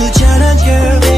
to China.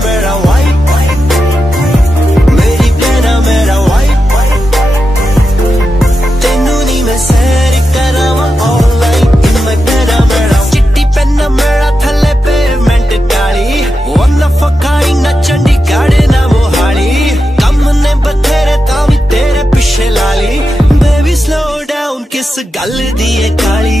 Of ਨਾ ਚੰਡੀਗੜ੍ਹ ਨਾ ਮੋਹਾਲੀ। ਕੰਮ ਨੇ ਬਥੇਰੇ ਤਾਂ ਵੀ ਤੇਰੇ ਪਿੱਛੇ ਲਾ ਲਈ। ਬੇਬੀ ਸਲੋ ਡਾਊਨ ਕਿਸ ਗੱਲ ਦੀ ਏ ਕਾਲੀ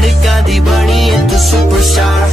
लड़का दी बनी है तू सुपरस्टार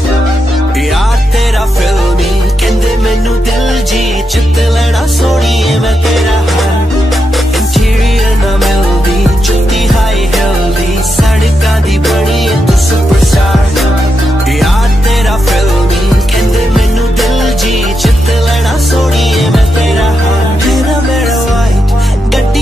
यार, तेरा फिल्मी कहते मैनू दिल जी चित लड़ा, सोनी है, मैं तेरा हार।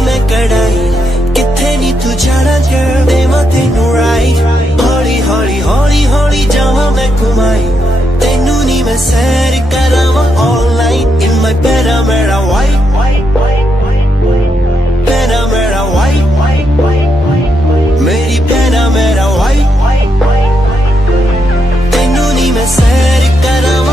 मैं तेरा हार।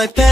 my that.